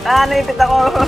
Ah, naipit ako.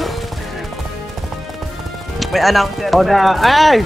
May announcer. O na, ay!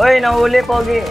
Uy, nahuli, Pogi.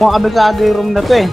Mukhang kabisado yung room na to eh.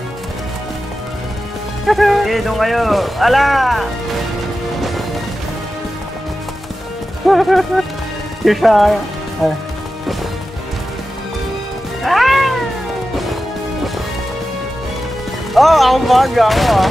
Eh, doon kayo. Ala! Shara. Ay. Oh, ako baga ako ah.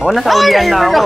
Ako nasa ulian na ako.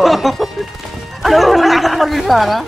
Nahuli ka pa si Sarah?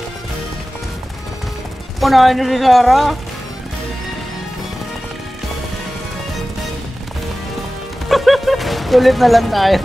Unahin niyo si Sarah. Ulit na lang tayo.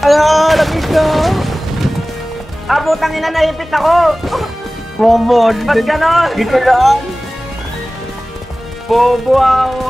Ala, lamig ka. Ah, putang ina, naipit ako. Bobo, Ba't ganon? dito lang. Bobo ako.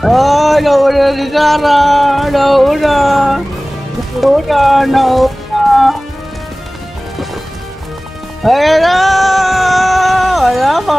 Ay, nauna si Sarah. Nauna. Nauna, nauna. Ayan na! Wala pa.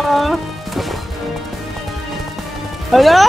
Wala!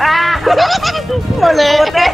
Ah! Mali! Puti!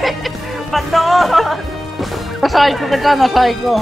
Ba't doon? Nasay ko kita, nasay ko.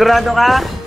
Sigurado ka?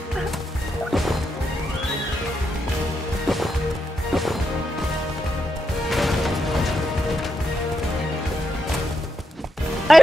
Ay!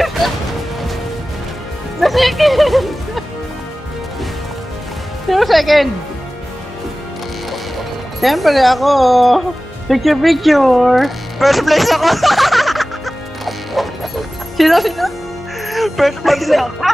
Na second! Sino second? Siyempre ako. Picture picture. First place ako! Sino sino? First place ako!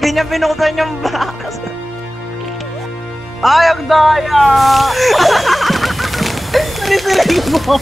Di niya pinuksan yung box. Ay, ang daya! Sinisilig mo!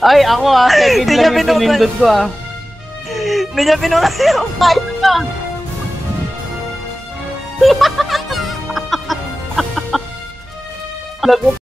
Ay, ako ah, second Hindi lang yung pinuksan. pinindot ko ah. Di niya pinuksan yung Ay, ito na! Lagot